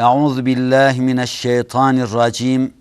Euzu billahi mineşşeytanirracim.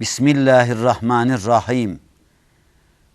Bismillahirrahmanirrahim.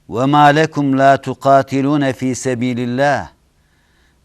Ve ma lekum la tuqatilun fi sabilillah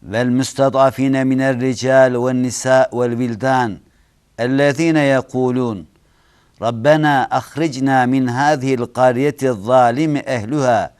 vel mustadafin minel rical ven nisa vel vildan ellezine yekulun Rabbena akhrijna min hadhihi'l qaryeti zalimi ehluha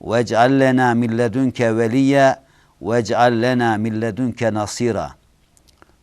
vec'al lena min ledunke veliyya vec'al lena min ledunke nasira.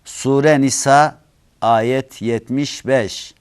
Sure Nisa ayet 75.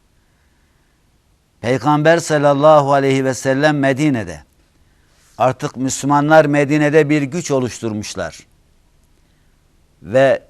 Peygamber sallallahu aleyhi ve sellem Medine'de. Artık Müslümanlar Medine'de bir güç oluşturmuşlar. Ve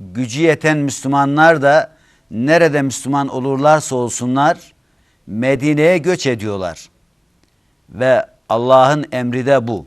gücü yeten Müslümanlar da nerede Müslüman olurlarsa olsunlar Medine'ye göç ediyorlar. Ve Allah'ın emri de bu.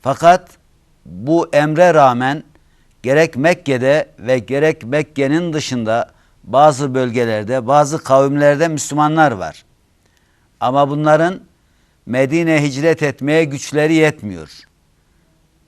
Fakat bu emre rağmen gerek Mekke'de ve gerek Mekke'nin dışında bazı bölgelerde, bazı kavimlerde Müslümanlar var. Ama bunların Medine hicret etmeye güçleri yetmiyor.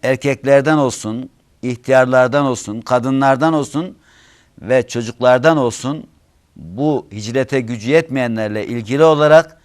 Erkeklerden olsun, ihtiyarlardan olsun, kadınlardan olsun ve çocuklardan olsun bu hicrete gücü yetmeyenlerle ilgili olarak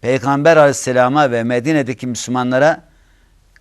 Peygamber aleyhisselama ve Medine'deki Müslümanlara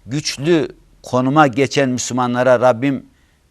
güçlü konuma geçen Müslümanlara Rabbim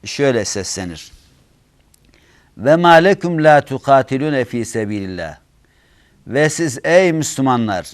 şöyle seslenir. Ve malekum la tukatilune fi sebilillah. Ve siz ey Müslümanlar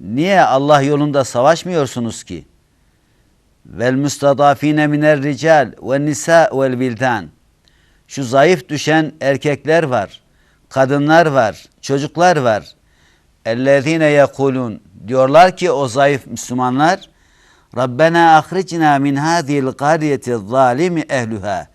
niye Allah yolunda savaşmıyorsunuz ki? Vel mustadafine miner rical ve nisa vel vildan. Şu zayıf düşen erkekler var, kadınlar var, çocuklar var. Ellezine yekulun diyorlar ki o zayıf Müslümanlar Rabbena ahricna min hadhihi'l qaryeti zalimi ehluha.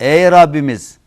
Ey Rabbimiz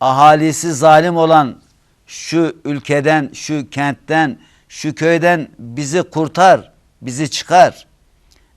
ahalisi zalim olan şu ülkeden, şu kentten, şu köyden bizi kurtar, bizi çıkar.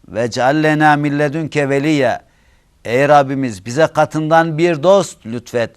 Ve ceallena milledünke veliye. Ey Rabbimiz bize katından bir dost lütfet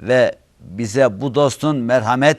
ve bize bu dostun merhamet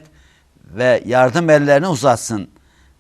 ve yardım ellerini uzatsın.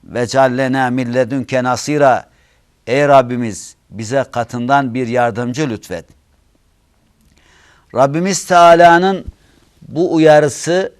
Ve ceallena milledünke nasira. Ey Rabbimiz bize katından bir yardımcı lütfet. Rabbimiz Teala'nın bu uyarısı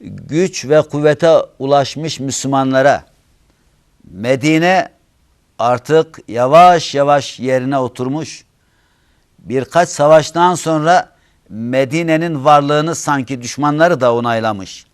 güç ve kuvvete ulaşmış Müslümanlara Medine artık yavaş yavaş yerine oturmuş. Birkaç savaştan sonra Medine'nin varlığını sanki düşmanları da onaylamış.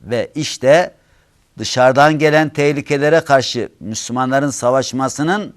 Ve işte dışarıdan gelen tehlikelere karşı Müslümanların savaşmasının,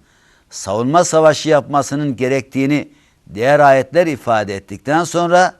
savunma savaşı yapmasının gerektiğini diğer ayetler ifade ettikten sonra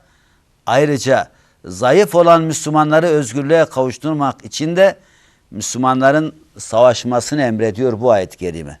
ayrıca zayıf olan Müslümanları özgürlüğe kavuşturmak için de Müslümanların savaşmasını emrediyor bu ayet-i kerime.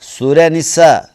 Sure Nisa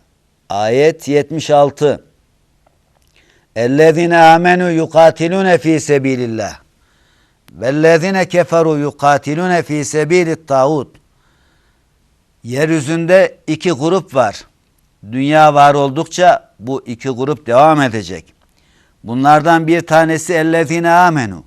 ayet 76 اَلَّذِينَ آمَنُوا يُقَاتِلُونَ ف۪ي سَب۪يلِ اللّٰهِ وَالَّذِينَ كَفَرُوا يُقَاتِلُونَ ف۪ي سَب۪يلِ الطَّاغُوتِ Yeryüzünde iki grup var. Dünya var oldukça bu iki grup devam edecek. Bunlardan bir tanesi ellezine amenu.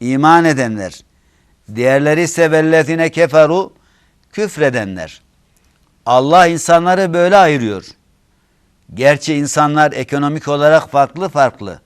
iman edenler. Diğerleri ise vellezine keferu küfredenler. Allah insanları böyle ayırıyor. Gerçi insanlar ekonomik olarak farklı farklı.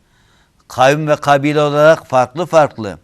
Kavim ve kabile olarak farklı farklı.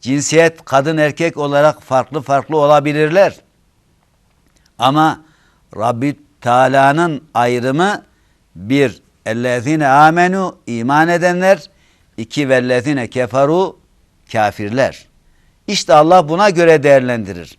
Cinsiyet kadın erkek olarak farklı farklı olabilirler. Ama Rabbi Teala'nın ayrımı bir ellezine amenu iman edenler iki vellezine keferu kafirler. İşte Allah buna göre değerlendirir.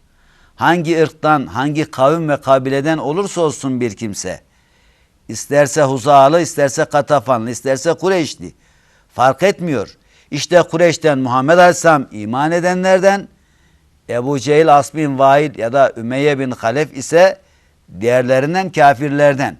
Hangi ırktan, hangi kavim ve kabileden olursa olsun bir kimse, isterse Huzalı, isterse Katafanlı, isterse Kureyşli, fark etmiyor. İşte Kureyş'ten Muhammed Aleyhisselam iman edenlerden, Ebu Cehil As bin Vail ya da Ümeyye bin Halef ise diğerlerinden kafirlerden.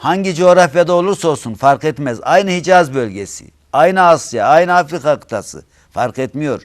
Hangi coğrafyada olursa olsun fark etmez. Aynı Hicaz bölgesi, aynı Asya, aynı Afrika kıtası fark etmiyor.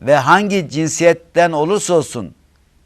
Ve hangi cinsiyetten olursa olsun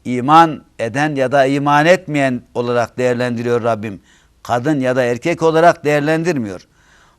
iman eden ya da iman etmeyen olarak değerlendiriyor Rabbim. Kadın ya da erkek olarak değerlendirmiyor.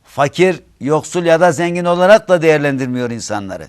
Fakir, yoksul ya da zengin olarak da değerlendirmiyor insanları.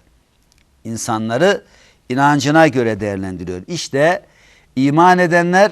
İnsanları inancına göre değerlendiriyor. İşte iman edenler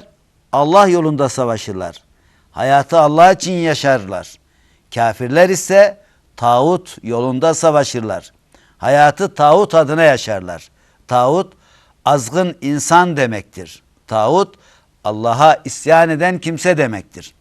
Allah yolunda savaşırlar. Hayatı Allah için yaşarlar. Kafirler ise tağut yolunda savaşırlar. Hayatı tağut adına yaşarlar. Tağut azgın insan demektir. Tağut Allah'a isyan eden kimse demektir.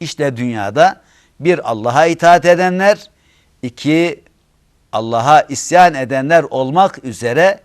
İşte dünyada bir Allah'a itaat edenler, iki Allah'a isyan edenler olmak üzere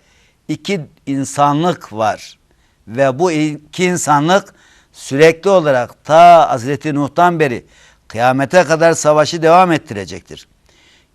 iki insanlık var. Ve bu iki insanlık sürekli olarak ta Hazreti Nuh'tan beri kıyamete kadar savaşı devam ettirecektir.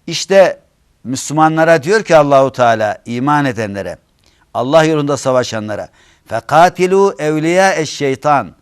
İşte Müslümanlara diyor ki Allahu Teala iman edenlere, Allah yolunda savaşanlara, fekatilu evliya eş şeytan.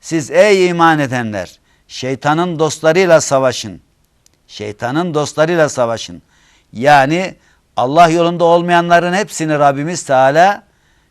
Siz ey iman edenler, şeytanın dostlarıyla savaşın. Şeytanın dostlarıyla savaşın. Yani Allah yolunda olmayanların hepsini Rabbimiz Teala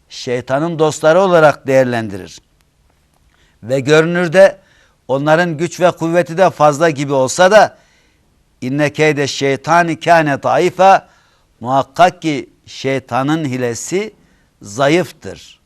şeytanın dostları olarak değerlendirir. Ve görünürde onların güç ve kuvveti de fazla gibi olsa da inne keyde şeytani kâne taife muhakkak ki şeytanın hilesi zayıftır.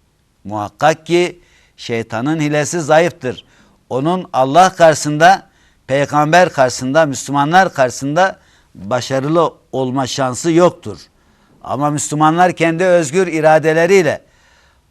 Muhakkak ki şeytanın hilesi zayıftır. Onun Allah karşısında, peygamber karşısında, Müslümanlar karşısında başarılı olma şansı yoktur. Ama Müslümanlar kendi özgür iradeleriyle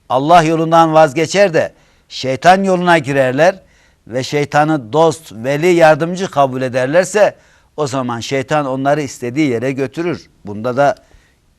Allah yolundan vazgeçer de şeytan yoluna girerler ve şeytanı dost, veli, yardımcı kabul ederlerse o zaman şeytan onları istediği yere götürür. Bunda da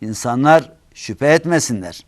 insanlar şüphe etmesinler.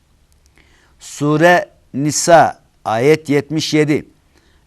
Sure Nisa ayet 77.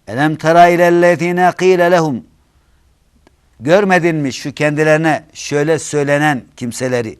Elem tera ilellezine qile lehum Görmedin mi şu kendilerine şöyle söylenen kimseleri?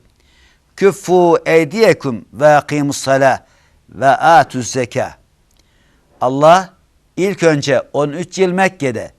Küffu eydiyekum ve akimus ve atuz zeka. Allah ilk önce 13 yıl Mekke'de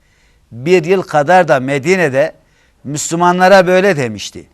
bir yıl kadar da Medine'de Müslümanlara böyle demişti.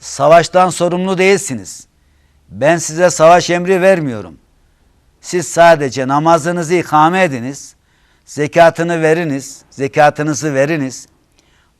Savaştan sorumlu değilsiniz. Ben size savaş emri vermiyorum. Siz sadece namazınızı ikame ediniz, zekatını veriniz, zekatınızı veriniz,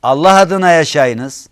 Allah adına yaşayınız,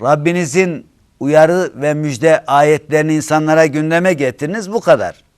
Rabbinizin uyarı ve müjde ayetlerini insanlara gündeme getiriniz bu kadar.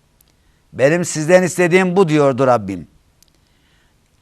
Benim sizden istediğim bu diyordu Rabbim.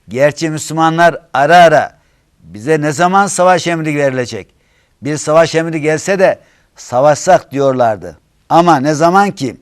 Gerçi Müslümanlar ara ara bize ne zaman savaş emri verilecek? Bir savaş emri gelse de savaşsak diyorlardı. Ama ne zaman ki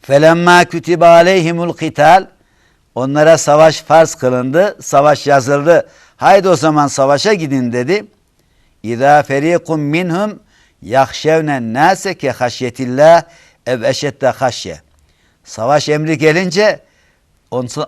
felemma kütibe aleyhimul kital onlara savaş farz kılındı, savaş yazıldı. Haydi o zaman savaşa gidin dedi. İza ferikum minhum yahşevnen nase ke haşyetillah ev eşedde haşye. Savaş emri gelince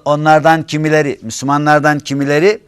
onlardan kimileri, Müslümanlardan kimileri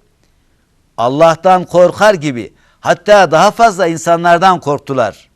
Allah'tan korkar gibi hatta daha fazla insanlardan korktular.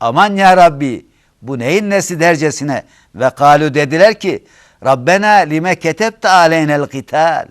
Aman ya Rabbi bu neyin nesi dercesine ve kalu dediler ki Rabbena lime ketebte aleynel kital.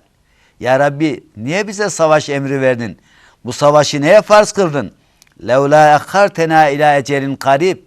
Ya Rabbi niye bize savaş emri verdin? Bu savaşı neye farz kıldın? Levla akhartena ila ecelin karib.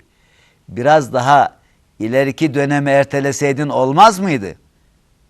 Biraz daha ileriki döneme erteleseydin olmaz mıydı?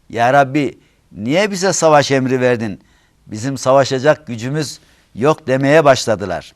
Ya Rabbi niye bize savaş emri verdin? Bizim savaşacak gücümüz yok demeye başladılar.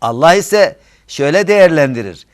Allah ise şöyle değerlendirir.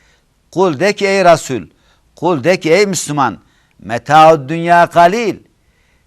Kul de ki ey Resul, kul de ki ey Müslüman, metaud dünya kalil.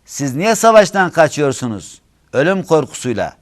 Siz niye savaştan kaçıyorsunuz? Ölüm korkusuyla.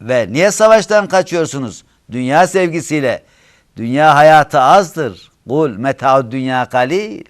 Ve niye savaştan kaçıyorsunuz? Dünya sevgisiyle. Dünya hayatı azdır. Kul metaud dünya kalil.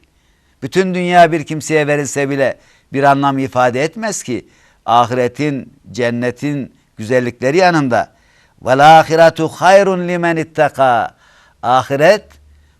Bütün dünya bir kimseye verilse bile bir anlam ifade etmez ki. Ahiretin, cennetin güzellikleri yanında. Vel ahiretu hayrun limen ittaka. Ahiret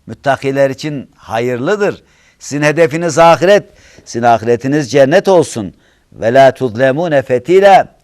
müttakiler için hayırlıdır. Sizin hedefiniz ahiret. Sizin ahiretiniz cennet olsun. Ve la tuzlemune fetila.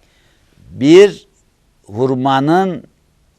Bir hurmanın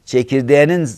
çekirdeğinin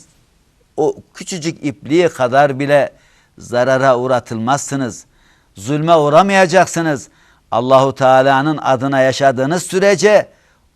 o küçücük ipliği kadar bile zarara uğratılmazsınız. Zulme uğramayacaksınız. Allahu Teala'nın adına yaşadığınız sürece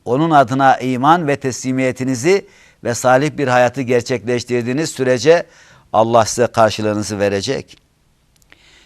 onun adına iman ve teslimiyetinizi ve salih bir hayatı gerçekleştirdiğiniz sürece Allah size karşılığınızı verecek.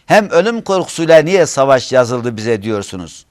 Hem ölüm korkusuyla niye savaş yazıldı bize diyorsunuz?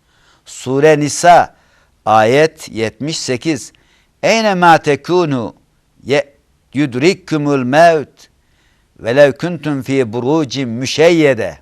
Sure Nisa ayet 78 Eyne ma tekunu yudrikkumul mevt velev kuntum fi burucin müşeyyede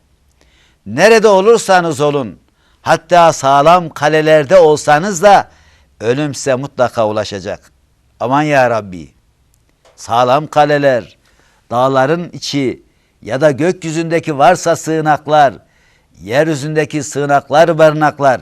Nerede olursanız olun hatta sağlam kalelerde olsanız da ölüm size mutlaka ulaşacak. aman ya Rabbi sağlam kaleler, dağların içi ya da gökyüzündeki varsa sığınaklar, yeryüzündeki sığınaklar, barınaklar,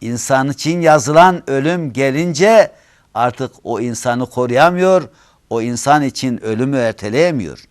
insan için yazılan ölüm gelince artık o insanı koruyamıyor, o insan için ölümü erteleyemiyor.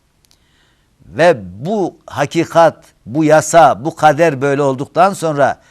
Ve bu hakikat, bu yasa, bu kader böyle olduktan sonra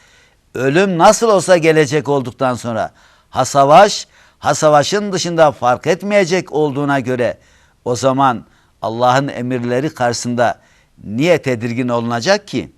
ölüm nasıl olsa gelecek olduktan sonra ha savaş, ha savaşın dışında fark etmeyecek olduğuna göre o zaman Allah'ın emirleri karşısında niye tedirgin olunacak ki?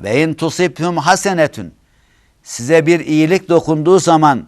Ve in tusibhum hasenetun size bir iyilik dokunduğu zaman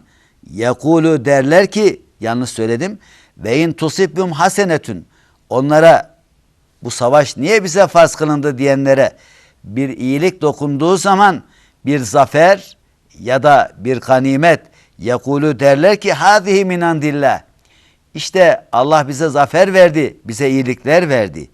yakulu derler ki yanlış söyledim ve in tusibhum hasenetun onlara bu savaş niye bize farz kılındı diyenlere bir iyilik dokunduğu zaman bir zafer ya da bir ganimet yakulu derler ki hadihi minandillah işte Allah bize zafer verdi, bize iyilikler verdi.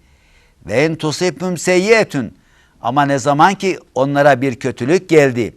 Ve en tusibhum seyyiyetun ama ne zaman ki onlara bir kötülük geldi.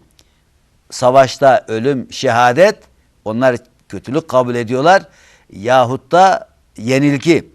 Savaşta ölüm, şehadet onlar kötülük kabul ediyorlar yahut da yenilgi.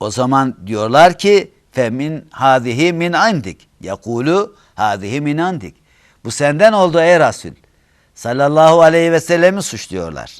O zaman diyorlar ki femin hadihi min indik. Yakulu hadihi min indik. Bu senden oldu ey Resul. Sallallahu aleyhi ve sellemi suçluyorlar.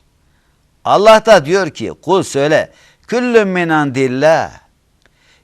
Allah da diyor ki kul söyle küllüm min andillah.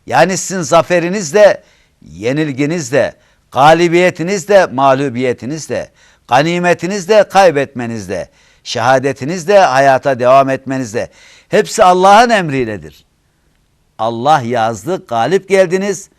Yani sizin zaferiniz de yenilginiz de galibiyetiniz de mağlubiyetiniz de ganimetiniz de kaybetmeniz de şehadetiniz de hayata devam etmeniz de hepsi Allah'ın emriyledir. Allah yazdı, galip geldiniz.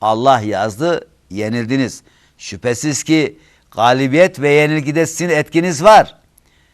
Allah yazdı, yenildiniz. Şüphesiz ki galibiyet ve yenilgide sizin etkiniz var.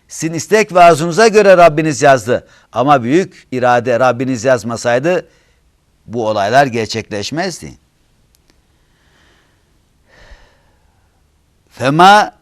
Sizin istek ve arzunuza göre Rabbiniz yazdı. Ama büyük irade Rabbiniz yazmasaydı bu olaylar gerçekleşmezdi. Fema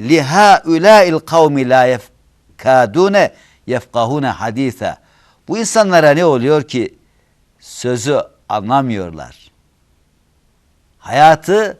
lihaulâil kavmi la yefkâdûne yefkahûne hadîse. Bu insanlara ne oluyor ki sözü anlamıyorlar. Hayatı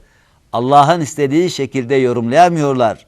Allah'ın istediği şekilde yorumlayamıyorlar.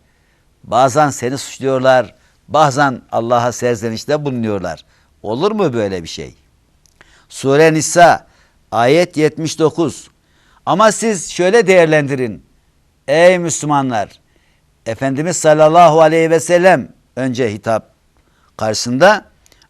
Bazen seni suçluyorlar, bazen Allah'a serzenişte bulunuyorlar. Olur mu böyle bir şey? Sure Nisa ayet 79. Ama siz şöyle değerlendirin. Ey Müslümanlar! Efendimiz sallallahu aleyhi ve sellem önce hitap karşısında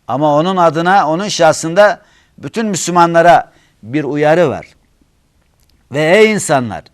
ama onun adına, onun şahsında bütün Müslümanlara bir uyarı var. Ve ey insanlar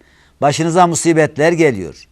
başınıza musibetler geliyor.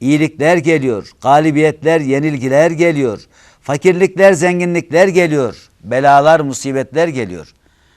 iyilikler geliyor. Galibiyetler, yenilgiler geliyor. Fakirlikler, zenginlikler geliyor. Belalar, musibetler geliyor.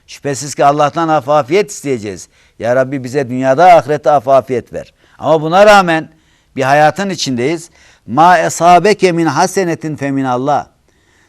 Şüphesiz ki Allah'tan afafiyet isteyeceğiz. Ya Rabbi bize dünyada ahirette afafiyet ver. Ama buna rağmen bir hayatın içindeyiz. Ma esabeke min hasenetin femin Allah.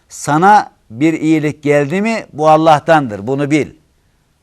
Sana bir iyilik geldi mi bu Allah'tandır. Bunu bil.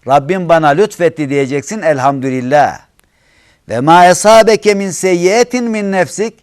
Rabbim bana lütfetti diyeceksin elhamdülillah. Ve ma esabeke min seyyiyetin min nefsik.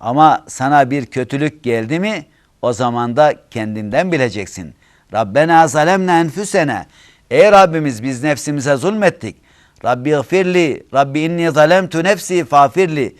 Ama sana bir kötülük geldi mi o zaman da kendinden bileceksin. Rabbena zalemne enfüsene. Ey Rabbimiz biz nefsimize zulmettik. Rabbi gfirli, Rabbi inni zalemtu nefsi fafirli.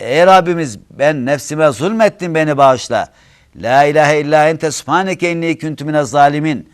Ey Rabbimiz ben nefsime zulmettim beni bağışla. La ilahe illa ente subhaneke inni kuntu minez zalimin.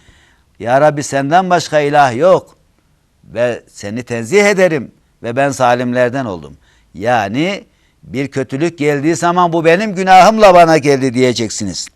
Ya Rabbi senden başka ilah yok. Ve seni tenzih ederim ve ben zalimlerden oldum. Yani bir kötülük geldiği zaman bu benim günahımla bana geldi diyeceksiniz.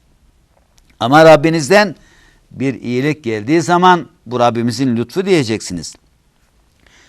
Ama Rabbinizden bir iyilik geldiği zaman bu Rabbimizin lütfu diyeceksiniz.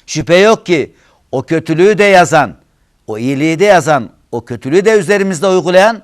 Şüphe yok ki o kötülüğü de yazan, o iyiliği de yazan, o kötülüğü de üzerimizde uygulayan,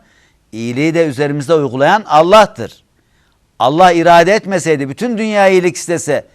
iyiliği de üzerimizde uygulayan Allah'tır. Allah irade etmeseydi, bütün dünya iyilik istese,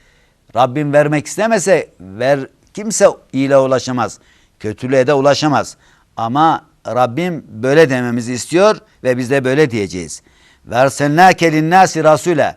Rabbim vermek istemese, ver kimse iyiliğe ulaşamaz. Kötülüğe de ulaşamaz. Ama Rabbim böyle dememizi istiyor ve biz de böyle diyeceğiz. Versennâke linnâsi rasûle.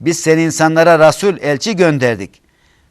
Biz seni insanlara Rasul, elçi gönderdik.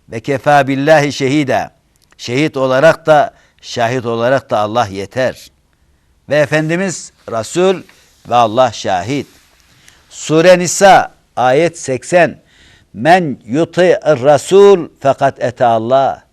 Ve kefâ billahi şehide. Şehit olarak da, şahit olarak da Allah yeter. Ve Efendimiz Resul ve Allah şahit. Sure Nisa ayet 80. Men yuti Rasul fakat ete Allah.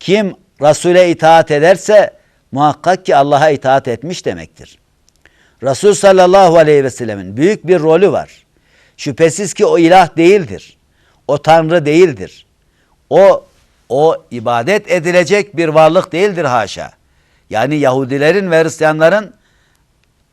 Kim Resul'e itaat ederse muhakkak ki Allah'a itaat etmiş demektir. Resul sallallahu aleyhi ve sellemin büyük bir rolü var. Şüphesiz ki o ilah değildir. O tanrı değildir. O o ibadet edilecek bir varlık değildir haşa. Yani Yahudilerin ve Hristiyanların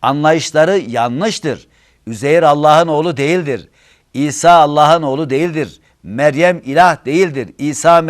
anlayışları yanlıştır. Üzeyir Allah'ın oğlu değildir. İsa Allah'ın oğlu değildir. Meryem ilah değildir. İsa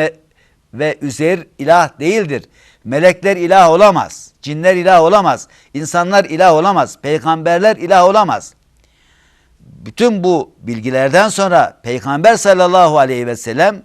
ve Üzeyir ilah değildir. Melekler ilah olamaz. Cinler ilah olamaz. İnsanlar ilah olamaz. Peygamberler ilah olamaz. Bütün bu bilgilerden sonra Peygamber sallallahu aleyhi ve sellem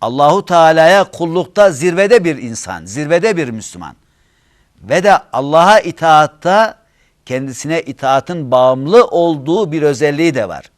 Allahu Teala'ya kullukta zirvede bir insan, zirvede bir Müslüman. Ve de Allah'a itaatta kendisine itaatın bağımlı olduğu bir özelliği de var.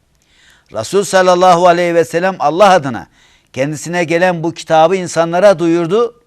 Resul sallallahu aleyhi ve sellem Allah adına kendisine gelen bu kitabı insanlara duyurdu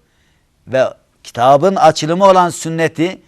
ve kitabın açılımı olan sünneti,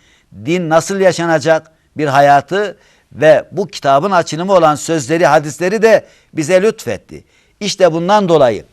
din nasıl yaşanacak bir hayatı ve bu kitabın açılımı olan sözleri, hadisleri de bize lütfetti. İşte bundan dolayı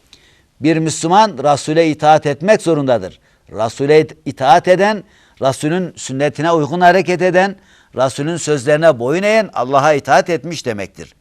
bir Müslüman Resul'e itaat etmek zorundadır. Resul'e itaat eden, Resul'ün sünnetine uygun hareket eden, Resul'ün sözlerine boyun eğen Allah'a itaat etmiş demektir.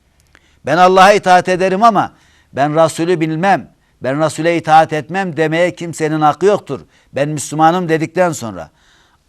Ben Allah'a itaat ederim ama ben Resul'ü bilmem, ben Resul'e itaat etmem demeye kimsenin hakkı yoktur. Ben Müslümanım dedikten sonra.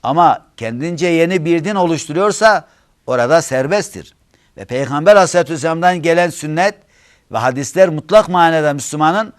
Ama kendince yeni bir din oluşturuyorsa orada serbesttir. Ve Peygamber Aleyhisselatü Vesselam'dan gelen sünnet ve hadisler mutlak manada Müslümanın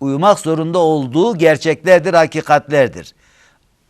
uyumak zorunda olduğu gerçeklerdir, hakikatlerdir.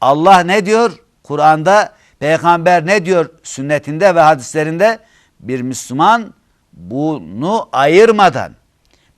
Allah ne diyor? Kur'an'da peygamber ne diyor sünnetinde ve hadislerinde? Bir Müslüman bunu ayırmadan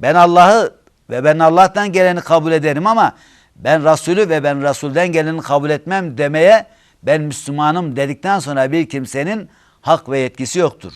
ben Allah'ı ve ben Allah'tan geleni kabul ederim ama ben Resulü ve ben Resul'den geleni kabul etmem demeye ben Müslümanım dedikten sonra bir kimsenin hak ve yetkisi yoktur.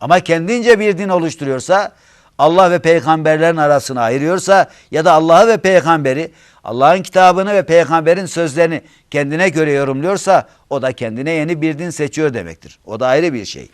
Ama kendince bir din oluşturuyorsa Allah ve peygamberlerin arasını ayırıyorsa ya da Allah'ı ve peygamberi Allah'ın kitabını ve peygamberin sözlerini kendine göre yorumluyorsa o da kendine yeni bir din seçiyor demektir. O da ayrı bir şey.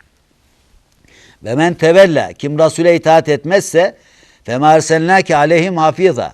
Ve men tevella kim Resul'e itaat etmezse fema erselnâke aleyhim hafiza.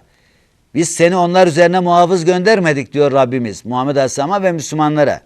Biz seni onlar üzerine muhafız göndermedik diyor Rabbimiz Muhammed Aleyhisselam'a ve Müslümanlara.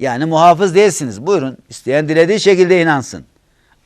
Yani muhafız değilsiniz. Buyurun isteyen dilediği şekilde inansın.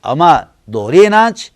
Ama doğru inanç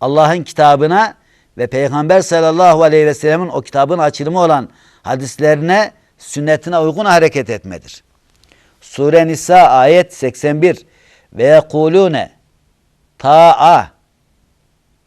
Allah'ın kitabına ve Peygamber sallallahu aleyhi ve sellemin o kitabın açılımı olan hadislerine, sünnetine uygun hareket etmedir. Sure Nisa ayet 81 ve yekulune ta'a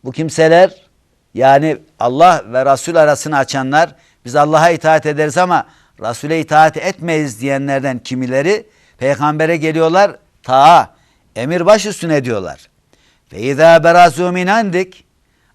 bu kimseler yani Allah ve Resul arasını açanlar biz Allah'a itaat ederiz ama Resul'e itaat etmeyiz diyenlerden kimileri peygambere geliyorlar ta'a emir baş üstüne diyorlar. Ve izâ berazû minendik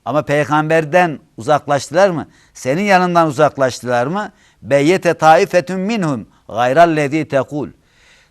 ama peygamberden uzaklaştılar mı? Senin yanından uzaklaştılar mı? Beyyete taifetun minhum gayrallezî tekul.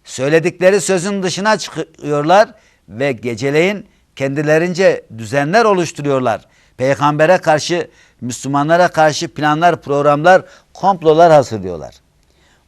Söyledikleri sözün dışına çıkıyorlar ve geceleyin kendilerince düzenler oluşturuyorlar. Peygambere karşı, Müslümanlara karşı planlar, programlar, komplolar hazırlıyorlar.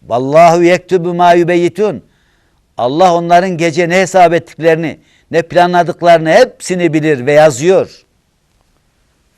Vallahu yektubu ma yubeyyitun. Allah onların gece ne hesap ettiklerini, ne planladıklarını hepsini bilir ve yazıyor.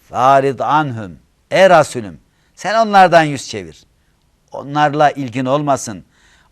Farid anhum. Ey Resulüm sen onlardan yüz çevir. Onlarla ilgin olmasın.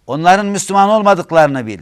Onların Müslüman olmadıklarını bil.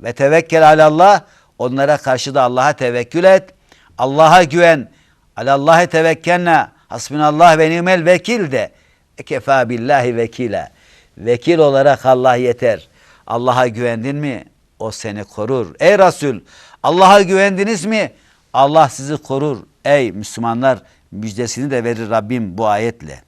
Ve tevekkel alallah. Onlara karşı da Allah'a tevekkül et. Allah'a güven. Alallahi tevekkelne. Hasbunallah ve nimel vekil de. Ekefa billahi vekile. Vekil olarak Allah yeter. Allah'a güvendin mi? O seni korur. Ey Resul Allah'a güvendiniz mi? Allah sizi korur. Ey Müslümanlar müjdesini de verir Rabbim bu ayetle.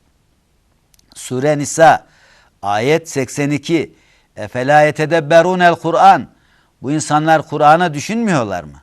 Sure Nisa ayet 82. Efela yetedebberunel Kur'an. Bu insanlar Kur'an'ı düşünmüyorlar mı?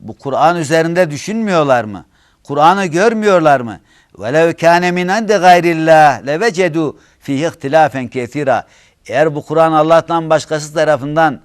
Bu Kur'an üzerinde düşünmüyorlar mı? Kur'an'ı görmüyorlar mı? وَلَوْ كَانَ مِنْ عَنْدِ غَيْرِ اللّٰهِ لَوَجَدُوا فِيهِ اخْتِلَافًا كَثِيرًا Eğer bu Kur'an Allah'tan başkası tarafından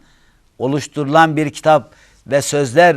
oluşturulan bir kitap ve sözler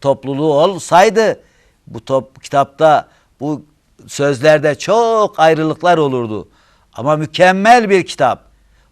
topluluğu olsaydı bu top, kitapta bu sözlerde çok ayrılıklar olurdu. Ama mükemmel bir kitap.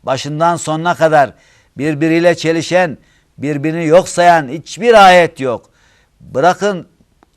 Başından sonuna kadar birbiriyle çelişen, birbirini yok sayan hiçbir ayet yok. Bırakın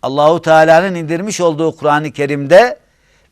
Allahu Teala'nın indirmiş olduğu Kur'an-ı Kerim'de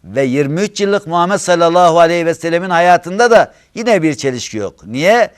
ve 23 yıllık Muhammed sallallahu aleyhi ve sellemin hayatında da yine bir çelişki yok. Niye?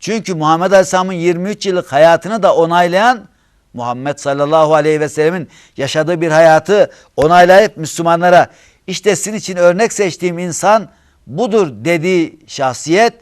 Çünkü Muhammed Aleyhisselam'ın 23 yıllık hayatını da onaylayan Muhammed sallallahu aleyhi ve sellemin yaşadığı bir hayatı onaylayıp Müslümanlara işte sizin için örnek seçtiğim insan budur dediği şahsiyet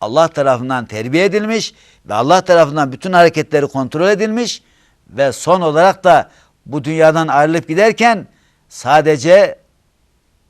Allah tarafından terbiye edilmiş ve Allah tarafından bütün hareketleri kontrol edilmiş ve son olarak da bu dünyadan ayrılıp giderken sadece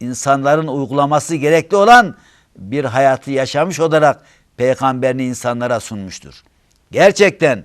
insanların uygulaması gerekli olan bir hayatı yaşamış olarak peygamberini insanlara sunmuştur. Gerçekten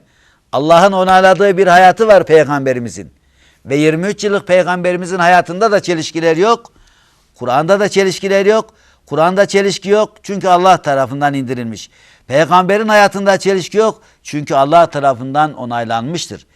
Allah'ın onayladığı bir hayatı var peygamberimizin. Ve 23 yıllık peygamberimizin hayatında da çelişkiler yok. Kur'an'da da çelişkiler yok. Kur'an'da çelişki yok çünkü Allah tarafından indirilmiş. Peygamberin hayatında çelişki yok çünkü Allah tarafından onaylanmıştır.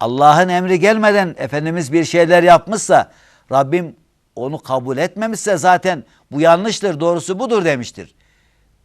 Allah'ın emri gelmeden Efendimiz bir şeyler yapmışsa Rabbim onu kabul etmemişse zaten bu yanlıştır doğrusu budur demiştir.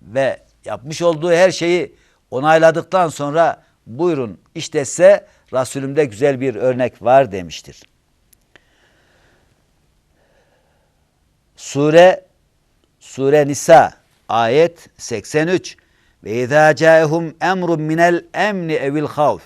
Ve yapmış olduğu her şeyi onayladıktan sonra buyurun işte size Resulümde güzel bir örnek var demiştir. Sure Sure Nisa ayet 83 ve izâ câehum emrun minel emni evil havf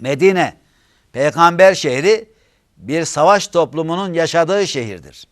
Medine peygamber şehri bir savaş toplumunun yaşadığı şehirdir.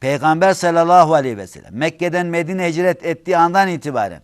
Peygamber sallallahu aleyhi ve sellem Mekke'den Medine hicret ettiği andan itibaren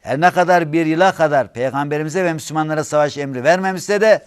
her ne kadar bir yıla kadar peygamberimize ve Müslümanlara savaş emri vermemişse de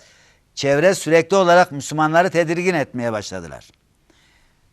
çevre sürekli olarak Müslümanları tedirgin etmeye başladılar.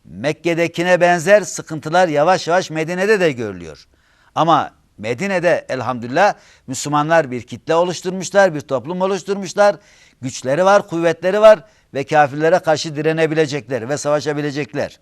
Mekke'dekine benzer sıkıntılar yavaş yavaş Medine'de de görülüyor. Ama Medine'de elhamdülillah Müslümanlar bir kitle oluşturmuşlar, bir toplum oluşturmuşlar. Güçleri var, kuvvetleri var ve kafirlere karşı direnebilecekler ve savaşabilecekler.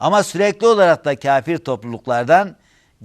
Ama sürekli olarak da kafir topluluklardan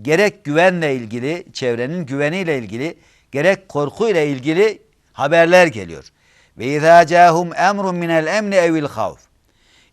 gerek güvenle ilgili, çevrenin güveniyle ilgili, gerek korkuyla ilgili haberler geliyor. Ve izâ câhum emrun minel emni evil havf.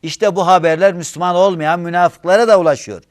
İşte bu haberler Müslüman olmayan münafıklara da ulaşıyor.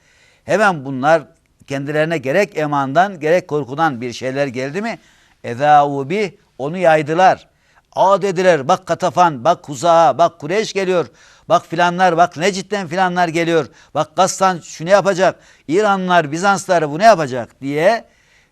Hemen bunlar kendilerine gerek emandan gerek korkudan bir şeyler geldi mi ezâu bi onu yaydılar. Aa dediler bak Katafan, bak Kuza'a, bak Kureyş geliyor. Bak filanlar, bak Necit'ten filanlar geliyor. Bak Gassan şunu yapacak. İranlılar, Bizanslar bu ne yapacak diye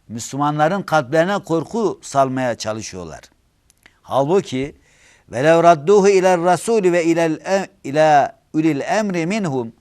Müslümanların kalplerine korku salmaya çalışıyorlar. Halbuki velev radduhu iler rasulü ve ilel ila ulil emri minhum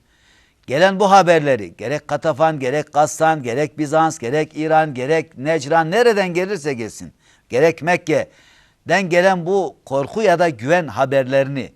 gelen bu haberleri gerek Katafan, gerek Gassan, gerek Bizans, gerek İran, gerek Necran nereden gelirse gelsin gerek Mekke'den gelen bu korku ya da güven haberlerini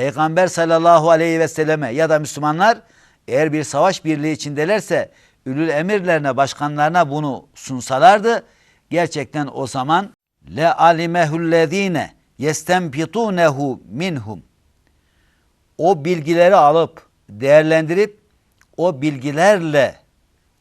Peygamber sallallahu aleyhi ve selleme ya da Müslümanlar eğer bir savaş birliği içindelerse ülül emirlerine, başkanlarına bunu sunsalardı gerçekten o zaman le alimehullezine yestempitunehu minhum. O bilgileri alıp değerlendirip o bilgilerle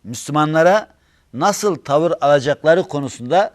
Müslümanlara nasıl tavır alacakları konusunda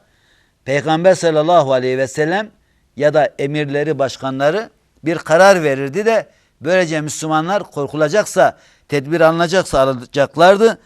Peygamber sallallahu aleyhi ve sellem ya da emirleri, başkanları bir karar verirdi de böylece Müslümanlar korkulacaksa, tedbir alınacaksa alacaklardı.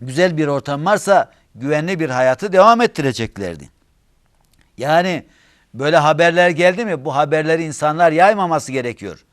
Güzel bir ortam varsa güvenli bir hayatı devam ettireceklerdi. Yani böyle haberler geldi mi bu haberleri insanlar yaymaması gerekiyor.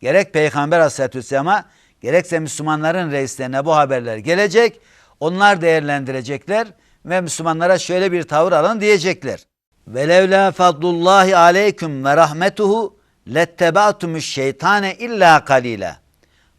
Gerek Peygamber Aleyhisselatü Vesselam'a gerekse Müslümanların reislerine bu haberler gelecek. Onlar değerlendirecekler ve Müslümanlara şöyle bir tavır alın diyecekler. Velevla fadlullahi aleyküm ve rahmetuhu lettebatumüş şeytane illa kalila.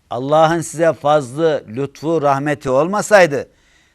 Allah'ın size fazlı lütfu rahmeti olmasaydı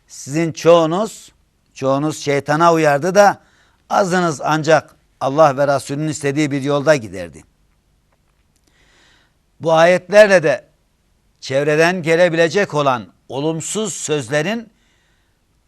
sizin çoğunuz çoğunuz şeytana uyardı da azınız ancak Allah ve Resulünün istediği bir yolda giderdi. Bu ayetlerle de çevreden gelebilecek olan olumsuz sözlerin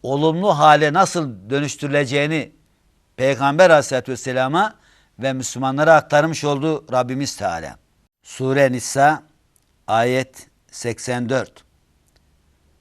olumlu hale nasıl dönüştürüleceğini Peygamber Aleyhisselatü Vesselam'a ve Müslümanlara aktarmış olduğu Rabbimiz Teala. Sure Nisa ayet 84.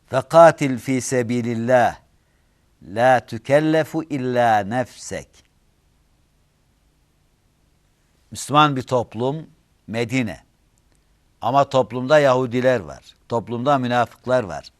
Fekatil fi sebilillah la tükellefu illa nefsek. Müslüman bir toplum Medine. Ama toplumda Yahudiler var. Toplumda münafıklar var.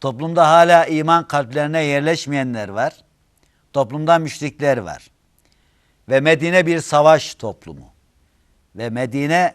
Toplumda hala iman kalplerine yerleşmeyenler var. Toplumda müşrikler var. Ve Medine bir savaş toplumu. Ve Medine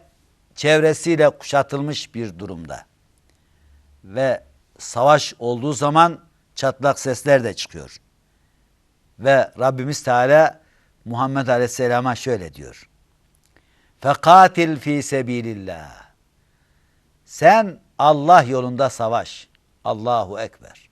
çevresiyle kuşatılmış bir durumda. Ve savaş olduğu zaman çatlak sesler de çıkıyor. Ve Rabbimiz Teala Muhammed Aleyhisselam'a şöyle diyor. Fekatil fi sebilillah. Sen Allah yolunda savaş. Allahu Ekber.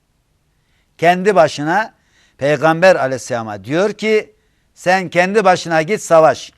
Kendi başına Peygamber Aleyhisselam'a diyor ki sen kendi başına git savaş.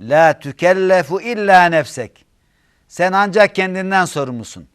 La tükellefu illa nefsek. Sen ancak kendinden sorumlusun.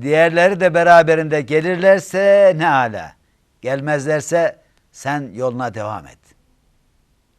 Diğerleri de beraberinde gelirlerse ne ala. Gelmezlerse sen yoluna devam et.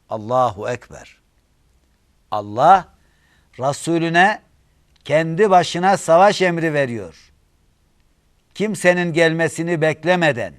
Allahu Ekber. Allah Resulüne kendi başına savaş emri veriyor. Kimsenin gelmesini beklemeden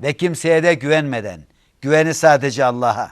ve kimseye de güvenmeden, güveni sadece Allah'a.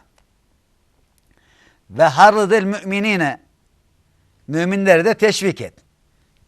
Ve harridil müminine, müminleri de teşvik et.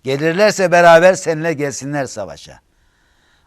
Gelirlerse beraber seninle gelsinler savaşa.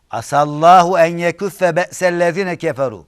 Asallahu en yekuffe be'sellezine keferu.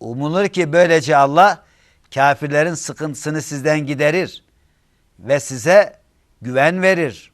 Umulur ki böylece Allah kafirlerin sıkıntısını sizden giderir ve size güven verir,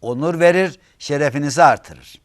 onur verir, şerefinizi artırır.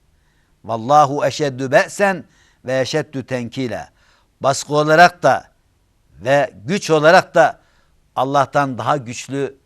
Vallahu eşeddü be'sen ve eşeddü tenkile. Baskı olarak da ve güç olarak da Allah'tan daha güçlü,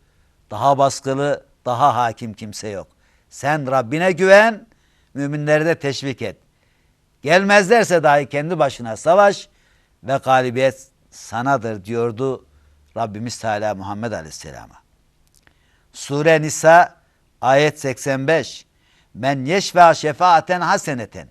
daha baskılı, daha hakim kimse yok. Sen Rabbine güven, müminleri de teşvik et. Gelmezlerse dahi kendi başına savaş ve galibiyet sanadır diyordu Rabbimiz Teala Muhammed Aleyhisselam'a. Sure Nisa ayet 85 Men yeşfa şefaaten haseneten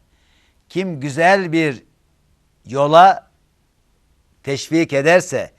Kim güzel bir yola teşvik ederse,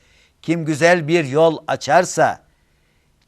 kim güzel bir yol açarsa,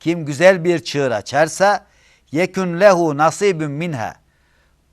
kim güzel bir çığır açarsa yekun lehu nasibun minha.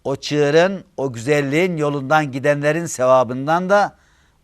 O çığırın, o güzelliğin yolundan gidenlerin sevabından da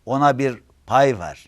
ona bir pay var.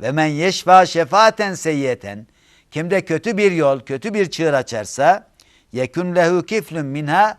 Ve men yeşfa şefaaten seyyeten kim de kötü bir yol, kötü bir çığır açarsa yekun lehu kiflun minha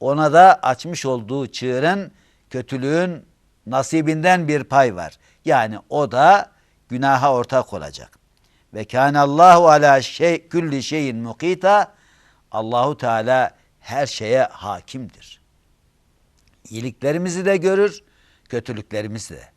ona da açmış olduğu çığırın, kötülüğün nasibinden bir pay var. Yani o da günaha ortak olacak. Ve kâne Allahu ala şey külli şeyin mukita. Allahu Teala her şeye hakimdir. İyiliklerimizi de görür, kötülüklerimizi de.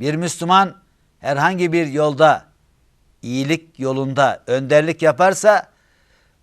Bir Müslüman herhangi bir yolda, iyilik yolunda önderlik yaparsa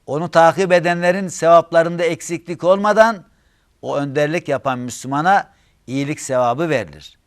onu takip edenlerin sevaplarında eksiklik olmadan o önderlik yapan Müslümana iyilik sevabı verilir.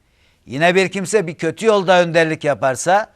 Yine bir kimse bir kötü yolda önderlik yaparsa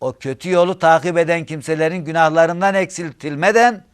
o kötü yolu takip eden kimselerin günahlarından eksiltilmeden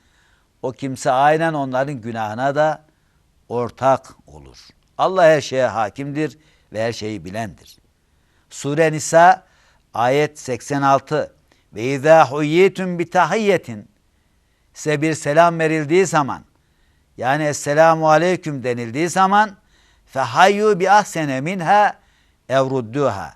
o kimse aynen onların günahına da ortak olur. Allah her şeye hakimdir ve her şeyi bilendir. Sure Nisa ayet 86 ve izâ huyyitum bi tahiyyetin size bir selam verildiği zaman yani esselamu aleyküm denildiği zaman fehayyu bi ahsene minha evrudduha.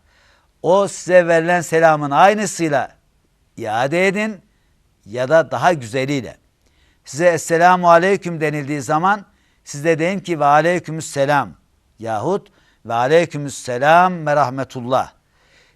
O size verilen selamın aynısıyla iade edin ya da daha güzeliyle. Size esselamu aleyküm denildiği zaman siz de deyin ki ve aleykümüsselam yahut ve aleykümüsselam ve rahmetullah.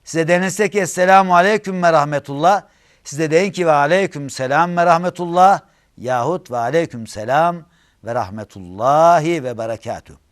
Size denilse ki esselamu aleyküm ve rahmetullah siz de deyin ki ve aleyküm selam ve rahmetullah yahut ve aleyküm selam ve rahmetullahi ve berekatuhu.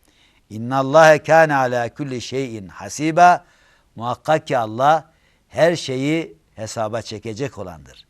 İnna Allahe kâne ala kulli şeyin hasiba. Muhakkak ki Allah her şeyi hesaba çekecek olandır.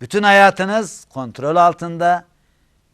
Bütün hayatınız kontrol altında.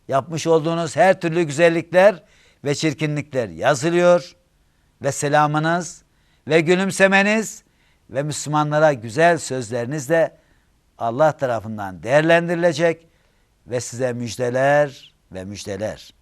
Yapmış olduğunuz her türlü güzellikler ve çirkinlikler yazılıyor. Ve selamınız ve gülümsemeniz ve Müslümanlara güzel sözleriniz de Allah tarafından değerlendirilecek ve size müjdeler ve müjdeler.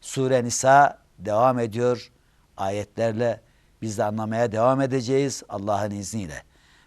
Sure Nisa devam ediyor ayetlerle. Biz de anlamaya devam edeceğiz Allah'ın izniyle.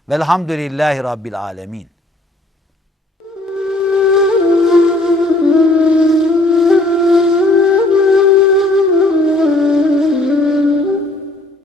Velhamdülillahi Rabbil Alemin.